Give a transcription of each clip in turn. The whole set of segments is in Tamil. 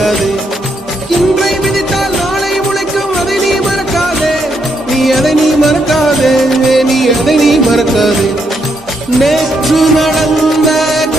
மறக்காதே. இன்றை விதித்தால் நாளை உழைக்கும் அதை நீ மறக்காதே. நீ அதை நீ மறக்காதே நீ அதை நீ மறக்காதே. நேற்று நடந்த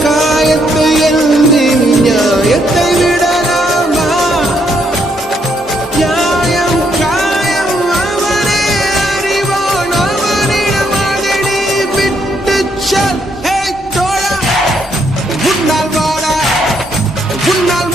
காயத்தை என்று நியாயத்தை விடலாமா? நியாயம் காயம் அவனே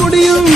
முடியும்.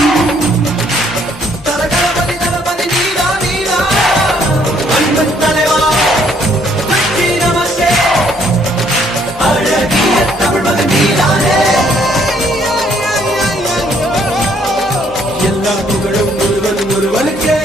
எல்லா புகழும் முழுவதும் ஒருவனுக்கே.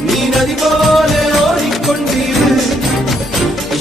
நீ நதி போல ஓடிக்கொண்டீரு.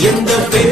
எந்த பெரு